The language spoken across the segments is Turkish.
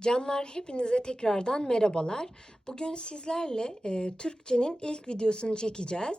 Canlar hepinize tekrardan merhabalar. Bugün sizlerle e, Türkçenin ilk videosunu çekeceğiz.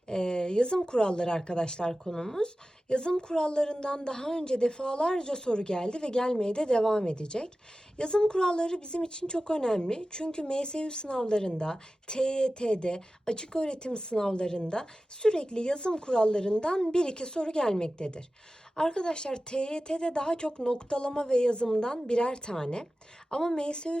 E, yazım kuralları arkadaşlar konumuz. Yazım kurallarından daha önce defalarca soru geldi ve gelmeye de devam edecek. Yazım kuralları bizim için çok önemli. Çünkü MSU sınavlarında, TYT'de, açık öğretim sınavlarında sürekli yazım kurallarından bir iki soru gelmektedir. Arkadaşlar TYT'de daha çok noktalama ve yazımdan birer tane. Ama MSU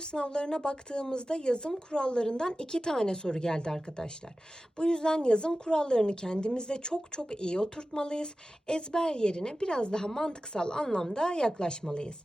sınavlarına baktığımızda yazım kurallarından iki tane soru geldi arkadaşlar. Bu yüzden yazım kurallarını kendimizde çok çok iyi oturtmalıyız. Ezber yerine biraz daha mantıksal anlamda yaklaşmalıyız.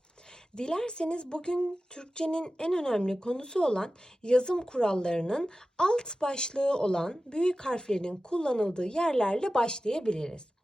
Dilerseniz bugün Türkçenin en önemli konusu olan yazım kurallarının alt başlığı olan büyük harflerin kullanıldığı yerlerle başlayabiliriz.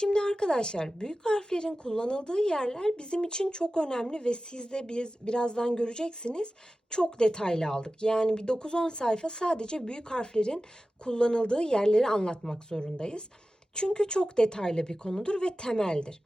Şimdi arkadaşlar büyük harflerin kullanıldığı yerler bizim için çok önemli ve siz de biz birazdan göreceksiniz çok detaylı aldık. Yani bir 9-10 sayfa sadece büyük harflerin kullanıldığı yerleri anlatmak zorundayız. Çünkü çok detaylı bir konudur ve temeldir.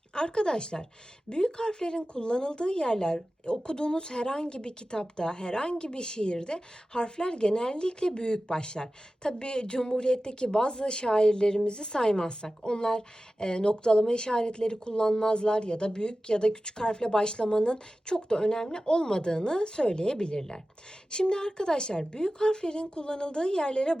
Arkadaşlar, büyük harflerin kullanıldığı yerler okuduğunuz herhangi bir kitapta, herhangi bir şiirde harfler genellikle büyük başlar. Tabi Cumhuriyet'teki bazı şairlerimizi saymazsak onlar e, noktalama işaretleri kullanmazlar ya da büyük ya da küçük harfle başlamanın çok da önemli olmadığını söyleyebilirler. Şimdi arkadaşlar büyük harflerin kullanıldığı yerlere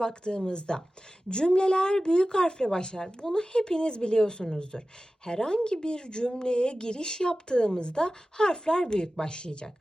baktığımızda cümleler büyük harfle başlar. Bunu hepiniz biliyorsunuzdur. Herhangi bir cümleye giriş yaptığımızda harfler büyük başlayacak.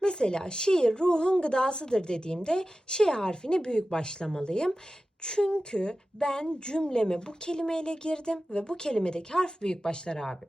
Mesela şiir ruhun gıdasıdır dediğimde şey harfini büyük başlamalıyım. Çünkü ben cümleme bu kelimeyle girdim ve bu kelimedeki harf büyük başlar abi.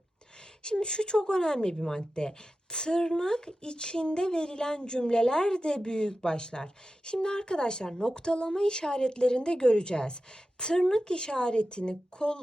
Şimdi şu çok önemli bir madde. Tırnak içinde verilen cümleler de büyük başlar. Şimdi arkadaşlar noktalama işaretlerinde göreceğiz. Tırnak işaretini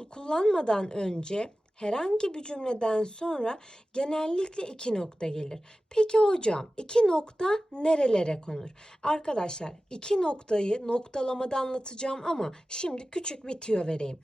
kullanmadan önce herhangi bir cümleden sonra genellikle iki nokta gelir. Peki hocam iki nokta nerelere konur? Arkadaşlar iki noktayı noktalamada anlatacağım ama şimdi küçük bir tüyo vereyim.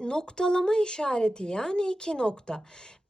Noktalama işareti yani iki nokta.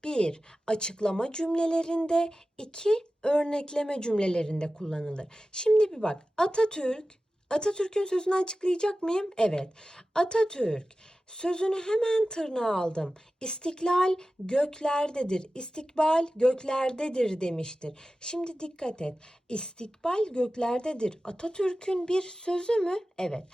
Bir açıklama cümlelerinde, iki örnekleme cümlelerinde kullanılır. Şimdi bir bak Atatürk Atatürk'ün sözünü açıklayacak mıyım? Evet. Atatürk Sözünü hemen tırnağa aldım. İstiklal göklerdedir. İstikbal göklerdedir demiştir. Şimdi dikkat et. İstikbal göklerdedir. Atatürk'ün bir sözü mü? Evet.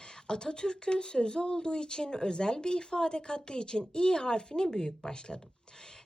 Atatürk'ün sözü olduğu için özel bir ifade kattığı için i harfini büyük başladım.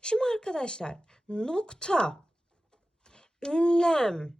Şimdi arkadaşlar nokta, ünlem,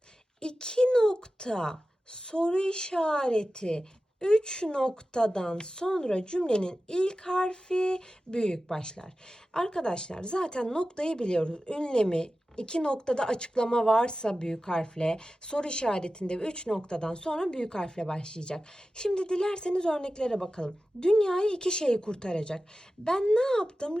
iki nokta, soru işareti, 3 noktadan sonra cümlenin ilk harfi büyük başlar. Arkadaşlar zaten noktayı biliyoruz. Ünlemi iki noktada açıklama varsa büyük harfle, soru işaretinde 3 noktadan sonra büyük harfle başlayacak. Şimdi dilerseniz örneklere bakalım. Dünyayı iki şey kurtaracak. Ben ne yaptım?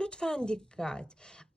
Lütfen dikkat.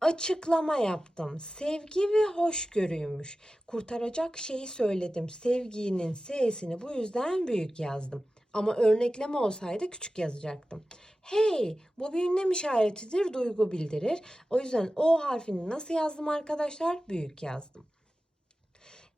Açıklama yaptım. Sevgi ve hoşgörüymüş. Kurtaracak şeyi söyledim. Sevginin S'sini bu yüzden büyük yazdım. Ama örnekleme olsaydı küçük yazacaktım. Hey bu bir ünlem işaretidir duygu bildirir. O yüzden O harfini nasıl yazdım arkadaşlar? Büyük yazdım.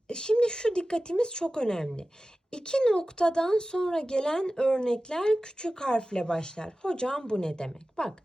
E, şimdi şu dikkatimiz çok önemli. İki noktadan sonra gelen örnekler küçük harfle başlar. Hocam bu ne demek? Bak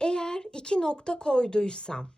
eğer iki nokta koyduysam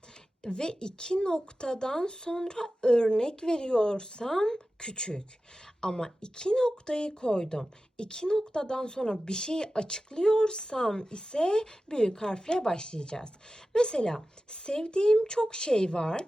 ve iki noktadan sonra örnek veriyorsam küçük. Ama iki noktayı koydum. İki noktadan sonra bir şeyi açıklıyorsam ise büyük harfle başlayacağız. Mesela sevdiğim çok şey var.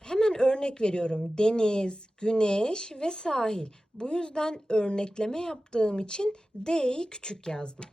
Hemen örnek veriyorum. Deniz, güneş ve sahil. Bu yüzden örnekleme yaptığım için D'yi küçük yazdım.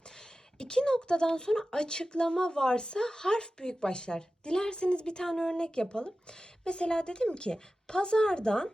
İki noktadan sonra açıklama varsa harf büyük başlar. Dilerseniz bir tane örnek yapalım. Mesela dedim ki pazardan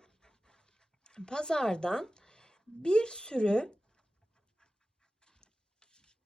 pazardan bir sürü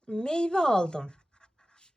meyve aldım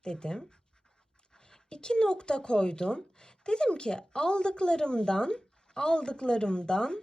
dedim. İki nokta koydum. Dedim ki aldıklarımdan aldıklarımdan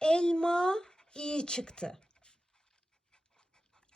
elma iyi çıktı.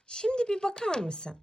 Şimdi bir bakar mısın?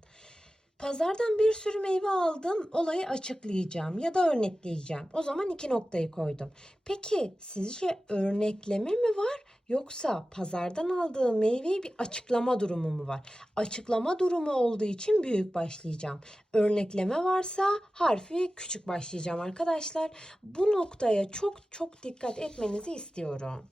Pazardan bir sürü meyve aldım. Olayı açıklayacağım ya da örnekleyeceğim. O zaman iki noktayı koydum. Peki sizce örnekleme mi var yoksa pazardan aldığım meyveyi bir açıklama durumu mu var? Açıklama durumu olduğu için büyük başlayacağım. Örnekleme varsa harfi küçük başlayacağım arkadaşlar. Bu noktaya çok çok dikkat etmenizi istiyorum.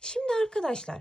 Şimdi arkadaşlar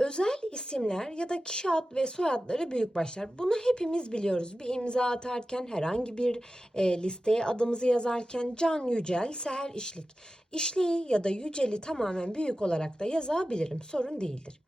özel isimler ya da kişi ad ve soyadları büyük başlar. Bunu hepimiz biliyoruz. Bir imza atarken, herhangi bir e, listeye adımızı yazarken Can Yücel, Seher İşlik. İşliği ya da Yücel'i tamamen büyük olarak da yazabilirim. Sorun değildir.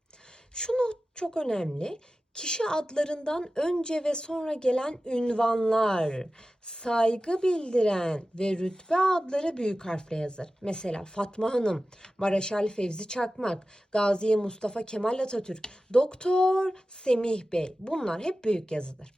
Şu not çok önemli. Kişi adlarından önce ve sonra gelen ünvanlar, saygı bildiren ve rütbe adları büyük harfle yazır. Mesela Fatma Hanım, Maraşal Fevzi Çakmak, Gazi Mustafa Kemal Atatürk, Doktor Semih Bey bunlar hep büyük yazıdır.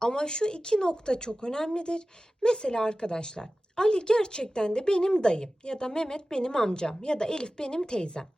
Ama şu iki nokta çok önemlidir. Mesela arkadaşlar Ali gerçekten de benim dayım ya da Mehmet benim amcam ya da Elif benim teyzem.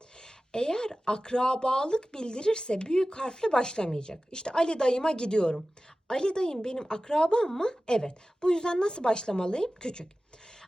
Eğer akrabalık bildirirse büyük harfle başlamayacak. İşte Ali dayıma gidiyorum. Ali dayım benim akrabam mı? Evet. Bu yüzden nasıl başlamalıyım? Küçük.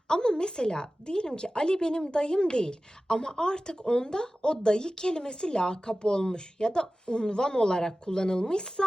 Ama mesela diyelim ki Ali benim dayım değil ama artık onda o dayı kelimesi lakap olmuş ya da unvan olarak kullanılmışsa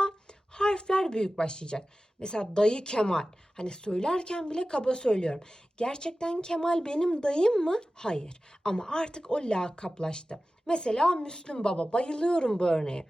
harfler büyük başlayacak. Mesela dayı Kemal. Hani söylerken bile kaba söylüyorum. Gerçekten Kemal benim dayım mı? Hayır. Ama artık o lakaplaştı. Mesela Müslüm Baba. Bayılıyorum bu örneğe.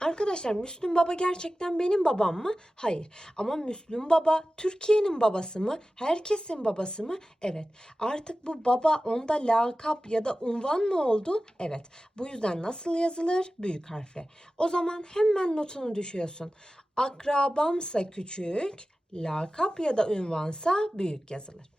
Arkadaşlar Müslüm Baba gerçekten benim babam mı? Hayır. Ama Müslüm Baba Türkiye'nin babası mı? Herkesin babası mı? Evet. Artık bu baba onda lakap ya da unvan mı oldu? Evet. Bu yüzden nasıl yazılır? Büyük harfle. O zaman hemen notunu düşüyorsun. Akrabamsa küçük, lakap ya da ünvansa büyük yazılır.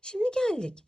Şimdi geldik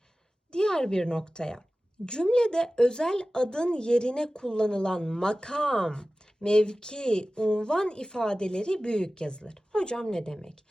diğer bir noktaya. Cümlede özel adın yerine kullanılan makam, mevki, unvan ifadeleri büyük yazılır. Hocam ne demek?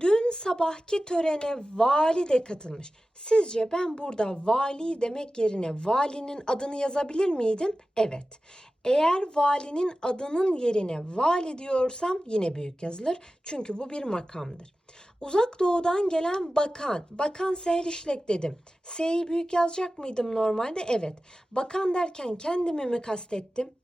Dün sabahki törene vali de katılmış. Sizce ben burada vali demek yerine valinin adını yazabilir miydim? Evet. Eğer valinin adının yerine vali diyorsam yine büyük yazılır. Çünkü bu bir makamdır. Uzak doğudan gelen bakan. Bakan Seher İşlek dedim. S'yi büyük yazacak mıydım normalde? Evet. Bakan derken kendimi mi kastettim?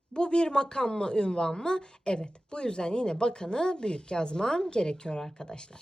Bu bir makam mı, ünvan mı? Evet. Bu yüzden yine bakanı büyük yazmam gerekiyor arkadaşlar.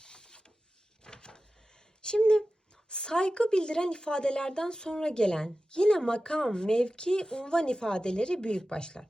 Şimdi saygı bildiren ifadelerden sonra gelen yine makam, mevki, unvan ifadeleri büyük başlar.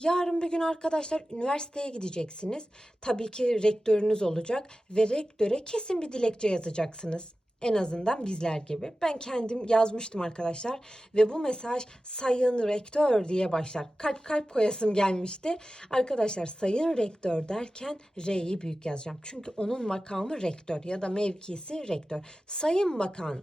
Yarın bir gün arkadaşlar üniversiteye gideceksiniz. Tabii ki rektörünüz olacak ve rektöre kesin bir dilekçe yazacaksınız. En azından bizler gibi. Ben kendim yazmıştım arkadaşlar ve bu mesaj sayın rektör diye başlar. Kalp kalp koyasım gelmişti. Arkadaşlar sayın rektör derken R'yi büyük yazacağım. Çünkü onun makamı rektör ya da mevkisi rektör. Sayın bakan,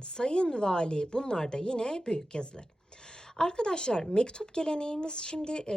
sayın vali bunlar da yine büyük yazılır. Arkadaşlar mektup geleneğimiz şimdi e,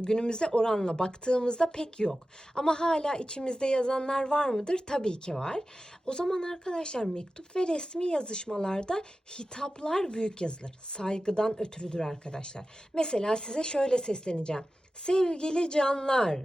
günümüze oranla baktığımızda pek yok. Ama hala içimizde yazanlar var mıdır? Tabii ki var. O zaman arkadaşlar mektup ve resmi yazışmalarda hitaplar büyük yazılır. Saygıdan ötürüdür arkadaşlar. Mesela size şöyle sesleneceğim. Sevgili canlar.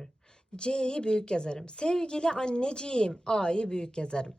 C'yi büyük yazarım. Sevgili anneciğim A'yı büyük yazarım.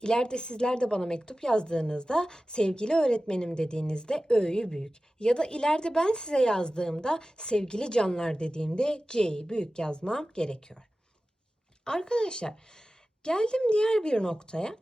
İleride sizler de bana mektup yazdığınızda sevgili öğretmenim dediğinizde Ö'yü büyük. Ya da ileride ben size yazdığımda sevgili canlar dediğimde C'yi büyük yazmam gerekiyor. Arkadaşlar geldim diğer bir noktaya.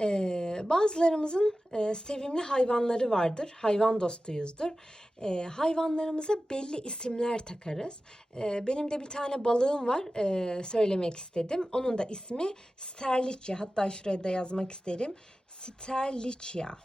Ee, bazılarımızın e, sevimli hayvanları vardır. Hayvan dostuyuzdur. E, hayvanlarımıza belli isimler takarız. E, benim de bir tane balığım var. E, söylemek istedim. Onun da ismi Sterliçya. Hatta şuraya da yazmak isterim. Sterliçya.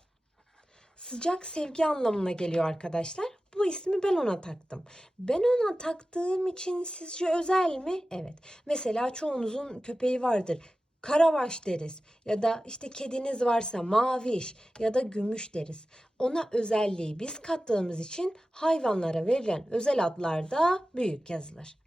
Sıcak sevgi anlamına geliyor arkadaşlar. Bu ismi ben ona taktım. Ben ona taktığım için sizce özel mi? Evet. Mesela çoğunuzun köpeği vardır. Karabaş deriz ya da işte kediniz varsa maviş ya da gümüş deriz. Ona özelliği biz kattığımız için hayvanlara verilen özel adlar da büyük yazılır.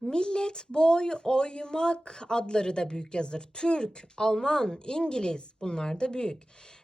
Millet, boy, oymak adları da büyük yazılır. Türk, Alman, İngiliz bunlar da büyük.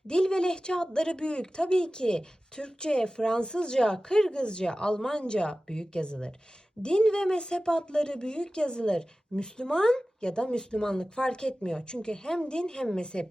Dil ve lehçe adları büyük. Tabii ki Türkçe, Fransızca, Kırgızca, Almanca büyük yazılır. Din ve mezhep adları büyük yazılır. Müslüman ya da Müslümanlık fark etmiyor. Çünkü hem din hem mezhep,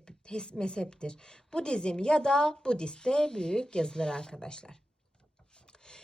mezheptir. Budizm ya da Budist'te büyük yazılır arkadaşlar.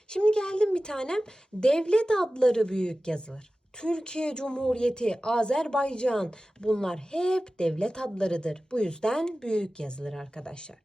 Şimdi geldim bir tanem. Devlet adları büyük yazılır. Türkiye Cumhuriyeti, Azerbaycan bunlar hep devlet adlarıdır. Bu yüzden büyük yazılır arkadaşlar.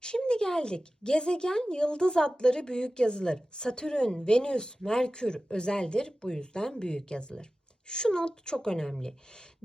Şimdi geldik. Gezegen, yıldız adları büyük yazılır. Satürn, Venüs, Merkür özeldir. Bu yüzden büyük yazılır. Şu not çok önemli.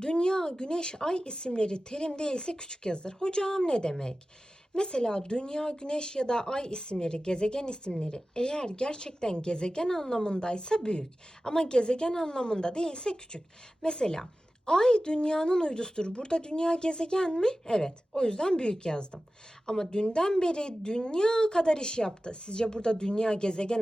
Dünya, Güneş, Ay isimleri terim değilse küçük yazılır. Hocam ne demek? Mesela dünya, güneş ya da ay isimleri, gezegen isimleri eğer gerçekten gezegen anlamındaysa büyük ama gezegen anlamında değilse küçük. Mesela ay dünyanın uydusudur. Burada dünya gezegen mi? Evet. O yüzden büyük yazdım. Ama dünden beri dünya kadar iş yaptı. Sizce burada dünya gezegen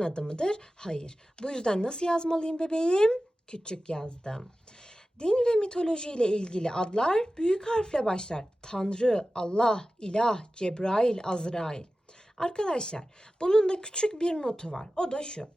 adı mıdır? Hayır. Bu yüzden nasıl yazmalıyım bebeğim? Küçük yazdım. Din ve mitoloji ile ilgili adlar büyük harfle başlar. Tanrı, Allah, ilah, Cebrail, Azrail. Arkadaşlar bunun da küçük bir notu var. O da şu.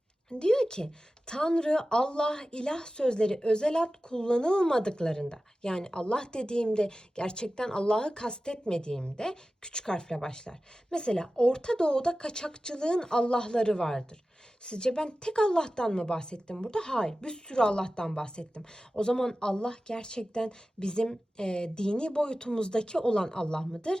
Diyor ki Tanrı, Allah, ilah sözleri özel ad kullanılmadıklarında yani Allah dediğimde gerçekten Allah'ı kastetmediğimde küçük harfle başlar. Mesela Orta Doğu'da kaçakçılığın Allah'ları vardır. Sizce ben tek Allah'tan mı bahsettim burada? Hayır, bir sürü Allah'tan bahsettim. O zaman Allah gerçekten bizim e, dini boyutumuzdaki olan Allah mıdır?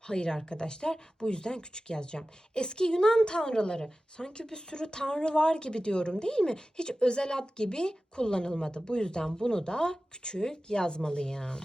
Hayır arkadaşlar. Bu yüzden küçük yazacağım. Eski Yunan tanrıları. Sanki bir sürü tanrı var gibi diyorum değil mi? Hiç özel ad gibi kullanılmadı. Bu yüzden bunu da küçük yazmalıyım.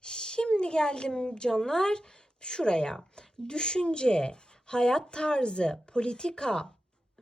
Şimdi geldim canlar şuraya. Düşünce, hayat tarzı, politika,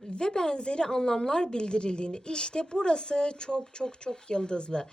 ve benzeri anlamlar bildirildiğinde işte burası çok çok çok yıldızlı.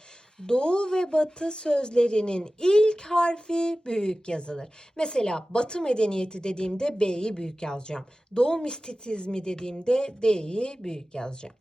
Doğu ve batı sözlerinin ilk harfi büyük yazılır. Mesela batı medeniyeti dediğimde B'yi büyük yazacağım. Doğu mistisizmi dediğimde D'yi büyük yazacağım.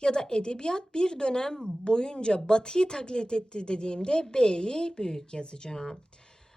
Ya da edebiyat bir dönem boyunca batıyı taklit etti dediğimde B'yi büyük yazacağım.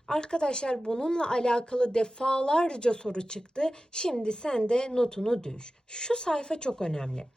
Arkadaşlar bununla alakalı defalarca soru çıktı. Şimdi sen de notunu düş. Şu sayfa çok önemli.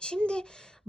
Şimdi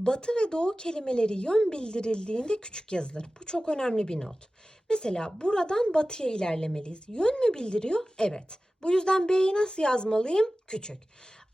batı ve doğu kelimeleri yön bildirildiğinde küçük yazılır. Bu çok önemli bir not. Mesela buradan batıya ilerlemeliyiz. Yön mü bildiriyor? Evet. Bu yüzden B'yi nasıl yazmalıyım? Küçük.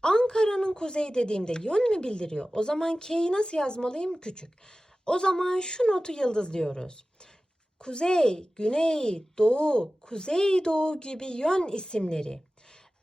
Ankara'nın kuzeyi dediğimde yön mü bildiriyor? O zaman K'yi nasıl yazmalıyım? Küçük. O zaman şu notu yıldızlıyoruz. Kuzey, güney, doğu, kuzeydoğu gibi yön isimleri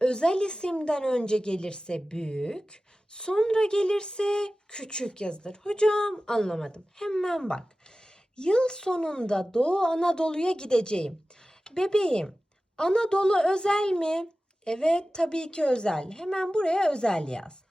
özel isimden önce gelirse büyük, sonra gelirse küçük yazılır. Hocam anlamadım. Hemen bak. Yıl sonunda Doğu Anadolu'ya gideceğim. Bebeğim, Anadolu özel mi? Evet, tabii ki özel. Hemen buraya özel yaz.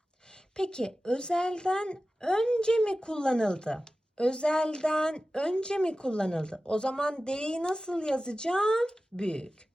Peki özelden önce mi kullanıldı? özelden önce mi kullanıldı? O zaman D'yi nasıl yazacağım? Büyük.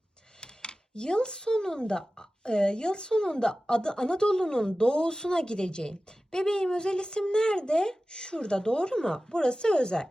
Yıl sonunda e, yıl sonunda adı Anadolu'nun doğusuna gideceğim. Bebeğim özel isim nerede? Şurada doğru mu? Burası özel.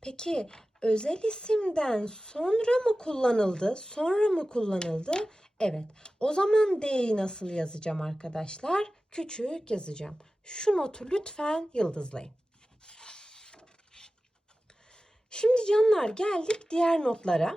Peki özel isimden sonra mı kullanıldı? Sonra mı kullanıldı? Evet. O zaman D'yi nasıl yazacağım arkadaşlar? Küçük yazacağım. Şu notu lütfen yıldızlayın. Şimdi canlar geldik diğer notlara.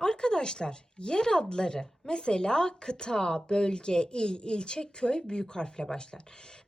Arkadaşlar yer adları mesela kıta, bölge, il, ilçe, köy büyük harfle başlar.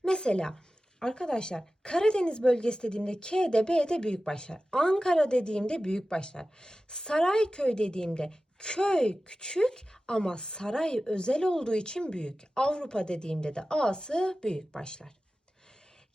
Mesela arkadaşlar Karadeniz bölgesi dediğimde K'de B'de büyük başlar. Ankara dediğimde büyük başlar. Sarayköy dediğimde köy küçük ama saray özel olduğu için büyük. Avrupa dediğimde de A'sı büyük başlar.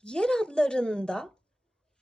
Yer adlarında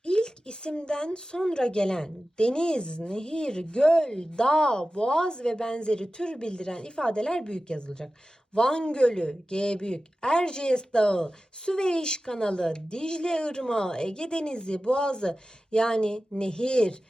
İlk isimden sonra gelen deniz, nehir, göl, dağ, boğaz ve benzeri tür bildiren ifadeler büyük yazılacak. Van Gölü, G büyük, Erciyes Dağı, Süveyş Kanalı, Dicle Irmağı, Ege Denizi, Boğazı yani nehir,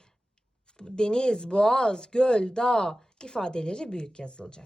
deniz, boğaz, göl, dağ ifadeleri büyük yazılacak.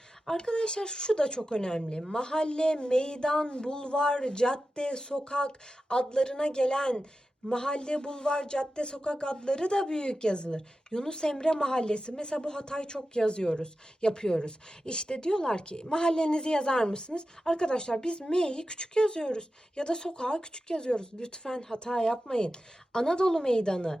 Arkadaşlar şu da çok önemli. Mahalle, meydan, bulvar, cadde, sokak adlarına gelen Mahalle, bulvar, cadde, sokak adları da büyük yazılır. Yunus Emre Mahallesi. Mesela bu hatayı çok yazıyoruz, yapıyoruz. İşte diyorlar ki mahallenizi yazar mısınız? Arkadaşlar biz M'yi küçük yazıyoruz ya da sokağı küçük yazıyoruz. Lütfen hata yapmayın. Anadolu Meydanı,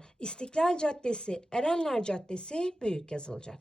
İstiklal Caddesi, Erenler Caddesi büyük yazılacak.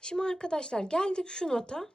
Şimdi arkadaşlar geldik şu nota.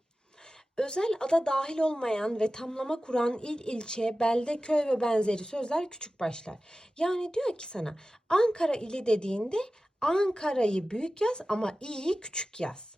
Özel ada dahil olmayan ve tamlama kuran il, ilçe, belde, köy ve benzeri sözler küçük başlar. Yani diyor ki sana Ankara ili dediğinde Ankara'yı büyük yaz ama i'yi küçük yaz.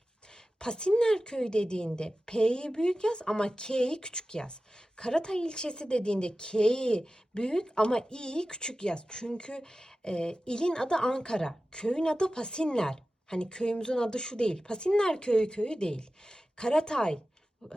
Pasinler köyü dediğinde P'yi büyük yaz ama K'yi küçük yaz. Karatay ilçesi dediğinde K'yi büyük ama i'yi küçük yaz. Çünkü e, ilin adı Ankara, köyün adı Pasinler. Hani köyümüzün adı şu değil. Pasinler köyü köyü değil. Karatay,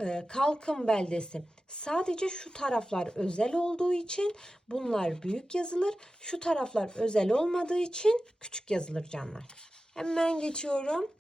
e, Kalkın beldesi. Sadece şu taraflar özel olduğu için bunlar büyük yazılır. Şu taraflar özel olmadığı için küçük yazılır canlar. Hemen geçiyorum.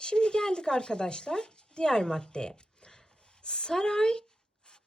Şimdi geldik arkadaşlar diğer maddeye. Saray,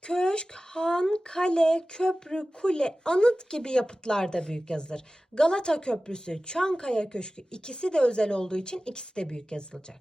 köşk, han, kale, köprü, kule, anıt gibi yapıtlar da büyük yazılır. Galata Köprüsü, Çankaya Köşkü ikisi de özel olduğu için ikisi de büyük yazılacak.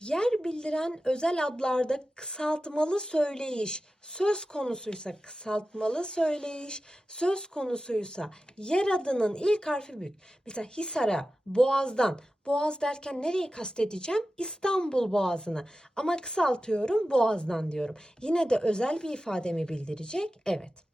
Yer bildiren özel adlarda kısaltmalı söyleyiş söz konusuysa kısaltmalı söyleyiş, söz konusuysa yer adının ilk harfi büyük. Mesela Hisar'a, Boğaz'dan. Boğaz derken nereyi kastedeceğim? İstanbul Boğazı'nı. Ama kısaltıyorum Boğaz'dan diyorum. Yine de özel bir ifademi bildirecek. Evet.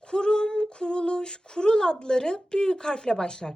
Kurum, kuruluş, kurul adları büyük harfle başlar.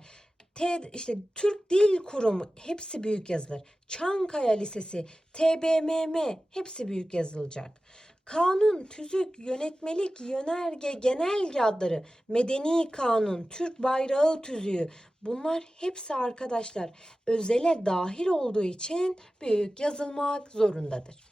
T, işte Türk Dil Kurumu hepsi büyük yazılır. Çankaya Lisesi, TBMM hepsi büyük yazılacak. Kanun, tüzük, yönetmelik, yönerge, genelge adları, medeni kanun, Türk bayrağı tüzüğü bunlar hepsi arkadaşlar özele dahil olduğu için büyük yazılmak zorundadır.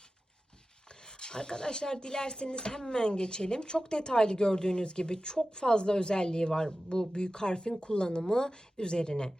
Arkadaşlar dilerseniz hemen geçelim. Çok detaylı gördüğünüz gibi çok fazla özelliği var bu büyük harfin kullanımı üzerine.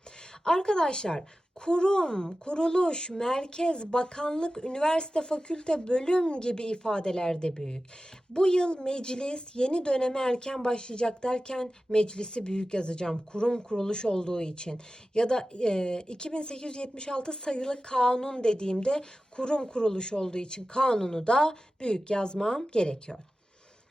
Arkadaşlar kurum, kuruluş, merkez, bakanlık, üniversite, fakülte, bölüm gibi ifadeler de büyük. Bu yıl meclis yeni döneme erken başlayacak derken meclisi büyük yazacağım. Kurum kuruluş olduğu için. Ya da e, 2876 sayılı kanun dediğimde kurum kuruluş olduğu için kanunu da büyük yazmam gerekiyor.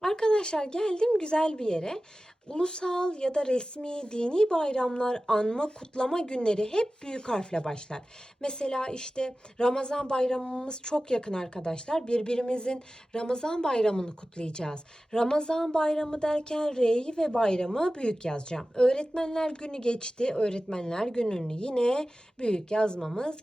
Arkadaşlar geldim güzel bir yere. Ulusal ya da resmi dini bayramlar, anma, kutlama günleri hep büyük harfle başlar. Mesela işte Ramazan bayramımız çok yakın arkadaşlar. Birbirimizin Ramazan bayramını kutlayacağız. Ramazan bayramı derken R'yi ve bayramı büyük yazacağım. Öğretmenler günü geçti. Öğretmenler gününü yine büyük yazmamız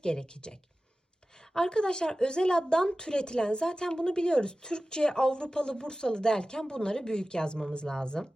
gerekecek. Arkadaşlar özel addan türetilen zaten bunu biliyoruz. Türkçe, Avrupalı, Bursalı derken bunları büyük yazmamız lazım.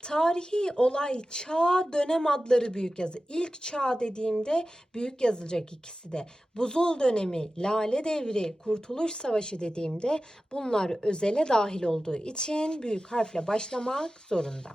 Tarihi olay, çağ, dönem adları büyük yazı. İlk çağ dediğimde büyük yazılacak ikisi de. Buzul dönemi, Lale Devri, Kurtuluş Savaşı dediğimde bunlar özele dahil olduğu için büyük harfle başlamak zorunda.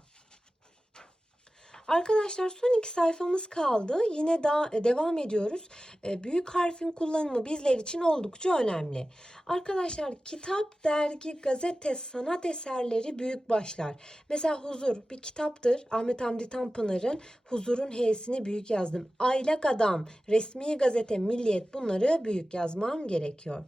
Arkadaşlar son iki sayfamız kaldı. Yine daha devam ediyoruz. E, büyük harfin kullanımı bizler için oldukça önemli. Arkadaşlar kitap, dergi, gazete, sanat eserleri büyük başlar. Mesela Huzur bir kitaptır. Ahmet Hamdi Tanpınar'ın Huzur'un H'sini büyük yazdım. Aylak Adam, resmi gazete, milliyet bunları büyük yazmam gerekiyor.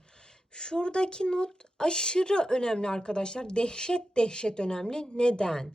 Şuradaki not aşırı önemli arkadaşlar. Dehşet dehşet önemli. Neden?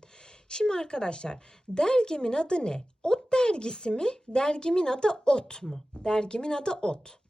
Şimdi arkadaşlar dergimin adı ne? Ot dergisi mi? Dergimin adı Ot mu? Dergimin adı Ot.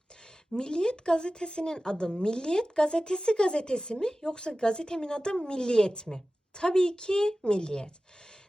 Milliyet gazetesinin adı Milliyet gazetesi gazetesi mi? Yoksa gazetemin adı Milliyet mi? Tabii ki Milliyet.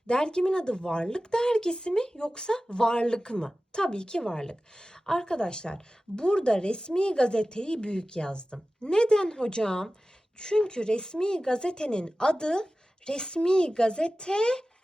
Dergimin adı Varlık dergisi mi yoksa Varlık mı? Tabii ki Varlık. Arkadaşlar burada resmi gazeteyi büyük yazdım. Neden hocam? Çünkü resmi gazetenin adı resmi gazete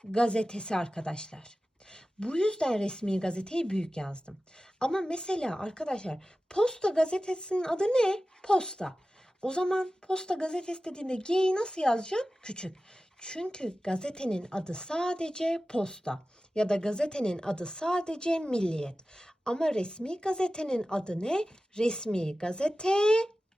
gazetesi arkadaşlar. Bu yüzden resmi gazeteyi büyük yazdım. Ama mesela arkadaşlar Posta gazetesinin adı ne? Posta. O zaman Posta gazetesi dediğimde G'yi nasıl yazacağım? Küçük. Çünkü gazetenin adı sadece Posta ya da gazetenin adı sadece Milliyet. Ama resmi gazetenin adı ne? Resmi gazete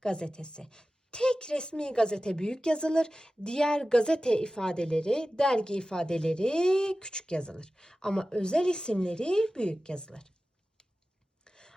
gazetesi. Tek resmi gazete büyük yazılır. Diğer gazete ifadeleri, dergi ifadeleri küçük yazılır. Ama özel isimleri büyük yazılır.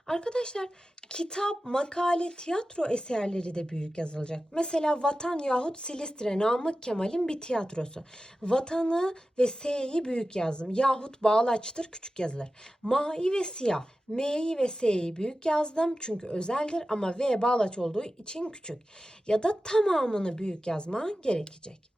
Arkadaşlar kitap, makale, tiyatro eserleri de büyük yazılacak. Mesela Vatan yahut Silistre Namık Kemal'in bir tiyatrosu. Vatanı ve S'yi büyük yazdım. Yahut bağlaçtır küçük yazılır. Ma'i ve siyah. M'yi ve S'yi büyük yazdım çünkü özeldir ama V bağlaç olduğu için küçük. Ya da tamamını büyük yazman gerekecek.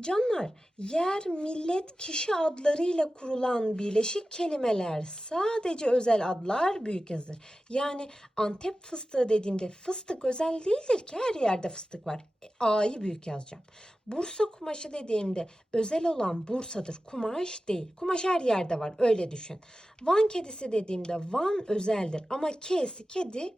Canlar, yer, millet, kişi adlarıyla kurulan birleşik kelimeler sadece özel adlar büyük yazılır. Yani Antep fıstığı dediğimde fıstık özel değildir ki her yerde fıstık var. E, A'yı büyük yazacağım. Bursa kumaşı dediğimde özel olan Bursa'dır, kumaş değil. Kumaş her yerde var, öyle düşün. Van kedisi dediğimde Van özeldir ama K'si kedi,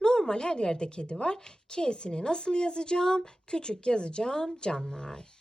normal her yerde kedi var. K'sini nasıl yazacağım? Küçük yazacağım canlar.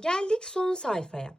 Geldik son sayfaya.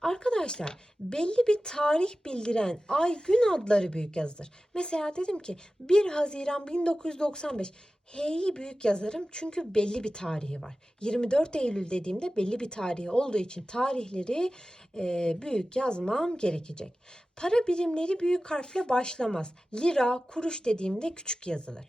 Arkadaşlar belli bir tarih bildiren ay gün adları büyük yazılır. Mesela dedim ki 1 Haziran 1995 H'yi büyük yazarım çünkü belli bir tarihi var. 24 Eylül dediğimde belli bir tarihi olduğu için tarihleri e, büyük yazmam gerekecek. Para birimleri büyük harfle başlamaz. Lira, kuruş dediğimde küçük yazılır.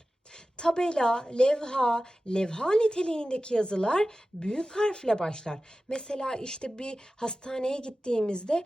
Tabela, levha, levha niteliğindeki yazılar büyük harfle başlar. Mesela işte bir hastaneye gittiğimizde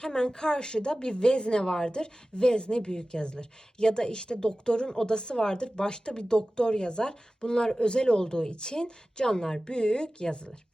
hemen karşıda bir vezne vardır. Vezne büyük yazılır. Ya da işte doktorun odası vardır. Başta bir doktor yazar. Bunlar özel olduğu için canlar büyük yazılır.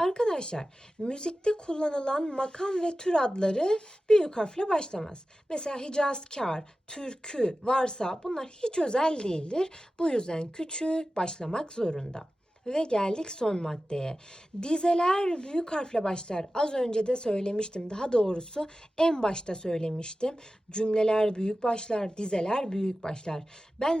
Arkadaşlar müzikte kullanılan makam ve tür adları büyük harfle başlamaz. Mesela hicazkar, türkü varsa bunlar hiç özel değildir. Bu yüzden küçük başlamak zorunda. Ve geldik son maddeye. Dizeler büyük harfle başlar. Az önce de söylemiştim. Daha doğrusu en başta söylemiştim. Cümleler büyük başlar, dizeler büyük başlar. Ben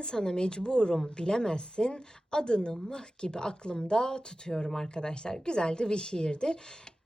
sana mecburum bilemezsin. Adını mıh gibi aklımda tutuyorum arkadaşlar. Güzel de bir şiirdir.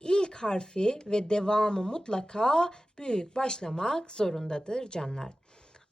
İlk harfi ve devamı mutlaka büyük başlamak zorundadır canlar.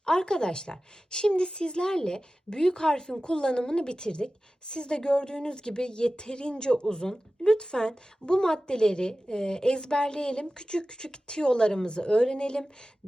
Arkadaşlar, şimdi sizlerle büyük harfin kullanımını bitirdik. Siz de gördüğünüz gibi yeterince uzun. Lütfen bu maddeleri e, ezberleyelim. Küçük küçük tiyolarımızı öğrenelim.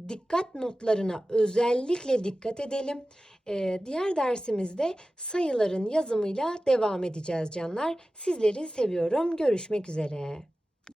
Dikkat notlarına özellikle dikkat edelim. E, diğer dersimizde sayıların yazımıyla devam edeceğiz canlar. Sizleri seviyorum. Görüşmek üzere.